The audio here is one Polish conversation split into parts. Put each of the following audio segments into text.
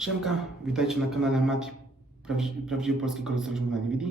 Siemka, witajcie na kanale Mati, prawdzi- prawdziwy polski kolekcjoner na DVD.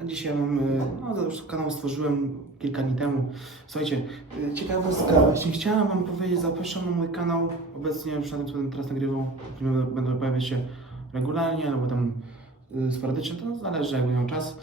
A dzisiaj mam, y, no już kanał stworzyłem kilka dni temu. Słuchajcie, y, ciekawostka, właśnie chciałem wam powiedzieć, zapraszam na mój kanał. Obecnie już na tym, teraz nagrywał, filmy będą pojawiać się regularnie, albo tam y, sporadycznie, to zależy jak będę czas.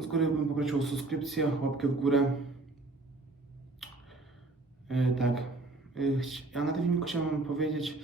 Z góry bym poprosił o subskrypcję, łapkę w górę. Tak. Ja na tym filmiku chciałem wam powiedzieć,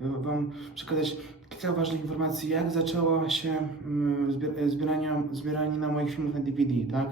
wam przekazać kilka ważnych informacji, jak zaczęło się mm, zbier- zbierania, zbieranie na moich filmów na DVD, tak?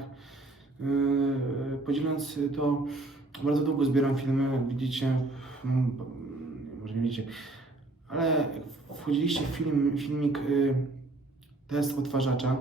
Y, Podzieląc to, bardzo długo zbieram filmy, widzicie, mm, może nie widzicie, ale wchodziliście w film, filmik y, test odtwarzacza,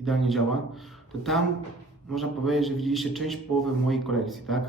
idealnie działa, to tam można powiedzieć, że widzieliście część połowy mojej kolekcji, tak?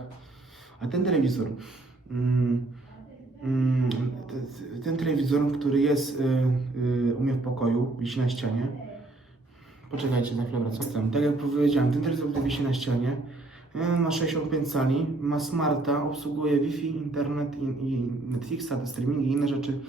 A ten telewizor, mm, mm, ten telewizor, który jest y, y, u mnie w pokoju, wisi na ścianie. Poczekajcie, za chwilę wracam. Tak jak powiedziałem, ten telewizor, który wisi na ścianie, y, ma 65 cali, ma smarta, obsługuje Wi-Fi, internet i, i Netflixa, te streamingi i inne rzeczy.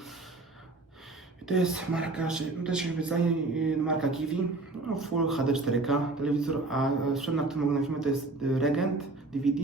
To jest marka, no to się wydaje y, marka Kiwi, no, Full HD 4K telewizor, a e, sprzęt, na którym oglądam filmy to jest y, Regent DVD,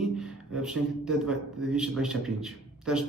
y, przynajmniej D225. Też y,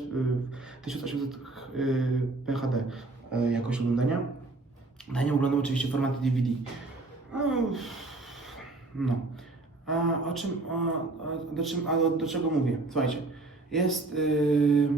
1800 y, PHD y, jakość oglądania. Na nie oglądam oczywiście formaty DVD. No, no. A o czym, o, o, do, czym, a do, do czego mówię? Słuchajcie, jest... Yy,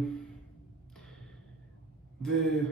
Wy,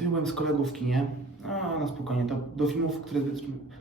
yy, byłem z kolegą w kinie. A, na spokojnie, to do filmów, które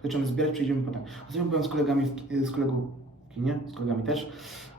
zaczynamy zbierać, przejdziemy potem. Ostatnio byłem z kolegami, w, z kolegą w kinie, z kolegami też,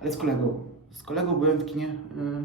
ale z kolegą. Z kolegą byłem w kinie. Yy,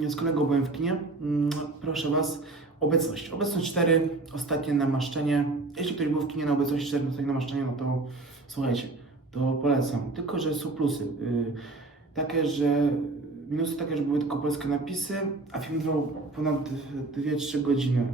Yy, z kolegą byłem w kinie. Mm, Proszę Was, obecność. Obecność 4, ostatnie namaszczenie. Jeśli ktoś był w kinie na obecność 4, ostatnie namaszczenie, no to słuchajcie, to polecam. Tylko, że są plusy. Yy, Takie, że minusy takie, że były tylko polskie napisy, a film trwał ponad 2-3 godziny.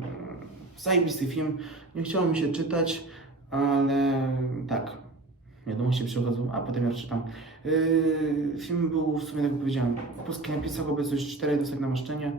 Zajebisty film. Nie chciało mi się czytać, ale tak. Wiadomości przychodzą, a potem ja czytam. Yy, film był w sumie, tak jak powiedziałem, w polskich napisach obecność 4 dostać namaszczenia.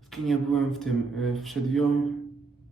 W kinie byłem w tym, yy, w przedwią...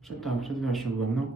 Przed, tak, przed byłem, no.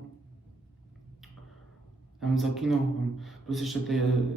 Tam za kino, tam, plus jeszcze te,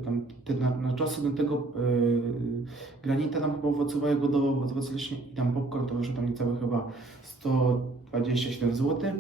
tam, te na, na czasy do tego yy, granita tam chyba owocowego do owoce leśne i tam popcorn to wyszło tam niecałe chyba 127 zł.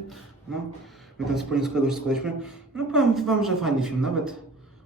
No, my tam wspólnie się składaliśmy. No powiem wam, że fajny film, nawet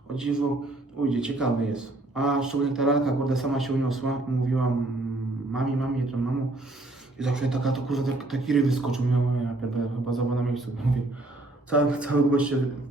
o dziwo ujdzie, ciekawy jest. A szczególnie ta lalka, kurde, sama się uniosła i mówiła mm, mami, mami, to mamo. I zawsze taka, to kurwa, tak, taki ryj wyskoczył, miał, ja chyba zawał na miejscu, mówię. Cały, cały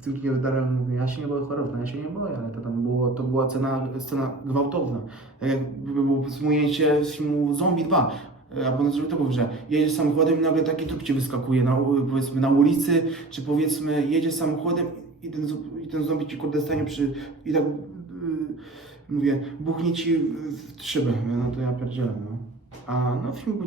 tym kinie wydarłem, mówię, ja się nie boję chorób, no ja się nie boję, ale to tam było, to była cena, scena gwałtowna. Tak jakby było ujęcie z filmu Zombie 2, e, albo na to było, że jedziesz samochodem i nagle taki trup ci wyskakuje na, powiedzmy na ulicy, czy powiedzmy jedziesz samochodem i ten, i ten zombie ci kurde stanie przy, i tak, yy, mówię, buchnie ci w, szybę, no to ja pierdzielę, no. A no film był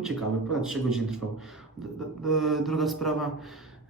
ciekawy, ponad 3 godziny trwał. D, d, d, druga sprawa,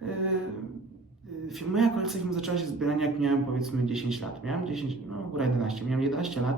yy, moja kolekcja filmów zaczęła się zbierania jak miałem powiedzmy 10 lat, miałem 10, no góra 11, miałem 11 lat,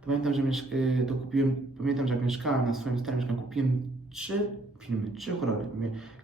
to pamiętam, że miesz- yy, to kupiłem, pamiętam, że jak mieszkałem na swoim starym mieszkaniu, kupiłem trzy filmy, trzy horrory,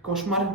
Koszmar,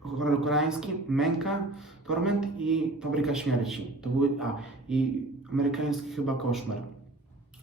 horror koreański, Męka, Torment i Fabryka Śmierci. To były, a, i amerykański chyba Koszmar.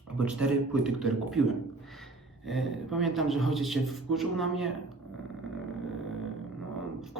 To były cztery płyty, które kupiłem. E, Pamiętam, że ojciec się wkurzył na mnie.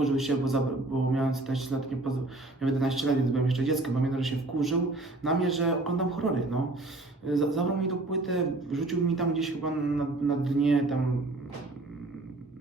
Wkurzył się, bo, za, bo miałem 14 lat, nie miałem 11 lat, więc byłem jeszcze dzieckiem. Pamiętam, że się wkurzył na mnie, że oglądam horrory. No. Za- Zabrał mi tą płytę, rzucił mi tam gdzieś chyba na, na dnie, tam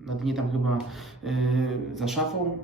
na dnie tam chyba e, za szafą.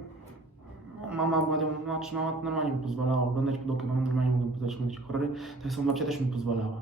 No, mama, znaczy mama normalnie mi pozwalała oglądać pudełkę, mama normalnie mogła pozwalać oglądać horrory, tak samo babcia też mi pozwalała.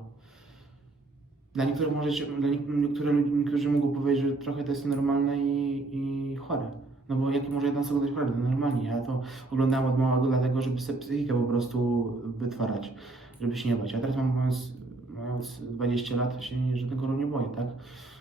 Dla niektórych może dla niek- niektóre, ludzi- niektórzy mogą powiedzieć, że trochę to jest nienormalne i, i chore. No bo jaki może jedna osoba oglądać horrory? No normalnie, ja to oglądałem od małego dlatego, żeby sobie psychikę po prostu wytwarać, żeby się nie bać. A teraz mam mając, mając 20 lat, się nie- żadnego nie boję, tak?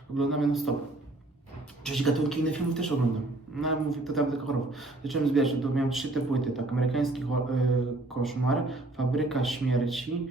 Oglądam je non stop. Część gatunki innych filmów też oglądam. No ale mówię, to tam tylko horror. Zacząłem zbierać, to miałem trzy te płyty, tak, amerykański y, koszmar, Fabryka Śmierci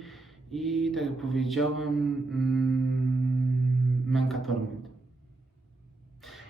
I tak jak powiedziałem, mm, Męka Torment.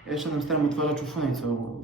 Ja jeszcze na tym starym odtwarzaczu co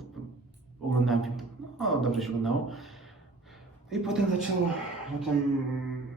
oglądałem film, no dobrze się oglądało. I potem zaczęło, potem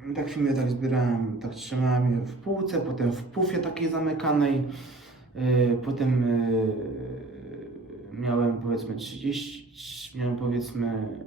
mm, tak filmy tak zbierałem, tak trzymałem je w półce, potem w pufie takiej zamykanej, yy, potem yy, miałem powiedzmy 30, miałem powiedzmy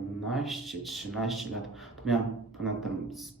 12, 13 lat, to miałem ponad tam z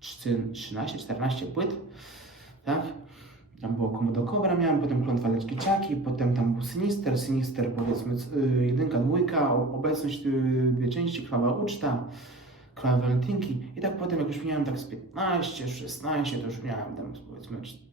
13, 14 płyt, tak? Tam było Komodo Cobra, miałem potem Klątwa Leczki Czaki, potem tam był Sinister, Sinister powiedzmy y, jedynka, dwójka, obecność y, dwie części, Klawa Uczta, Klawa Walentynki i tak potem jak już miałem tak z 15, 16, to już miałem tam powiedzmy cz-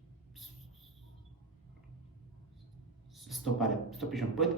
100 parę, 150 płyt.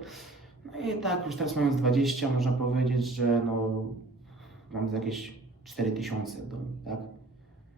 No i tak już teraz mając 20 można powiedzieć, że no mam jakieś 4000 w tak?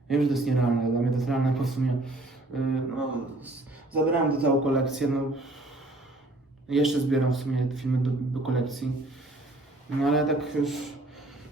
Wiem, że to jest nierealne, dla mnie to jest realne, w sumie yy, no, z- zabrałem do całą kolekcję, no jeszcze zbieram w sumie filmy do, do kolekcji, no ale tak już,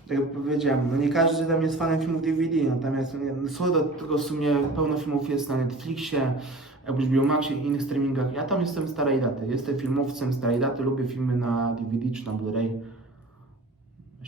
tak jak powiedziałem, no nie każdy tam jest fanem filmów DVD, natomiast no, co do tego w sumie pełno filmów jest na Netflixie, HBO Maxie i innych streamingach. Ja tam jestem starej daty, jestem filmowcem starej daty, lubię filmy na DVD czy na Blu-ray.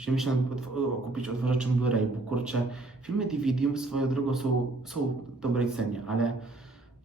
Właśnie o kupić odtwarzaczem Blu-ray, bo kurczę, filmy DVD swoją drogą są, są w dobrej cenie, ale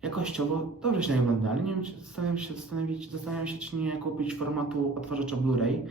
jakościowo dobrze się nie ogląda, ale nie wiem, czy zastanawiam się, zastanowić, zastanawiam się, czy nie kupić formatu odtwarzacza Blu-ray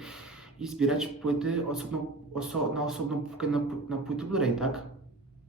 i zbierać płyty osobno, oso, na osobną półkę na, na płyty Blu-ray, tak?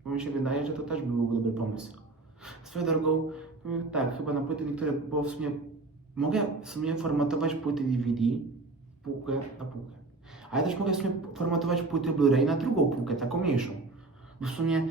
Bo mi się wydaje, że to też byłby dobry pomysł. Swoją drogą, tak, chyba na płyty niektóre, bo w sumie mogę w sumie formatować płyty DVD półkę na półkę. Ale też mogę w sumie formatować płyty Blu-ray na drugą półkę, taką mniejszą. Bo w sumie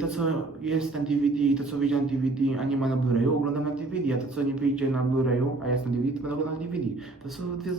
to, co jest na DVD, to, co wyjdzie na DVD, a nie ma na Blu-rayu, oglądam na DVD, a to, co nie wyjdzie na Blu-rayu, a jest na DVD, to będę oglądał na DVD. To są dwie y,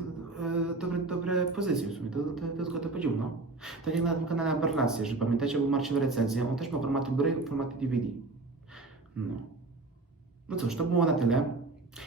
dobre, dobre pozycje w sumie, to, to, to jest zgoda podziału, no. Tak jak na tym kanale Barlasy, że pamiętacie, był Marcin recenzję, on też ma formaty Blu-ray, formaty DVD. No. No cóż, to było na tyle.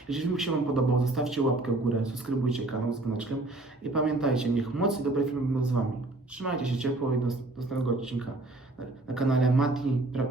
Jeżeli film się Wam podobał, zostawcie łapkę w górę, subskrybujcie kanał z dzwoneczkiem i pamiętajcie, niech moc i dobre filmy będą z Wami. Trzymajcie się ciepło i do następnego odcinka na, na kanale Mati, pra,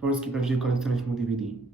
Polski Prawdziwy Kolekcjoner Filmów DVD.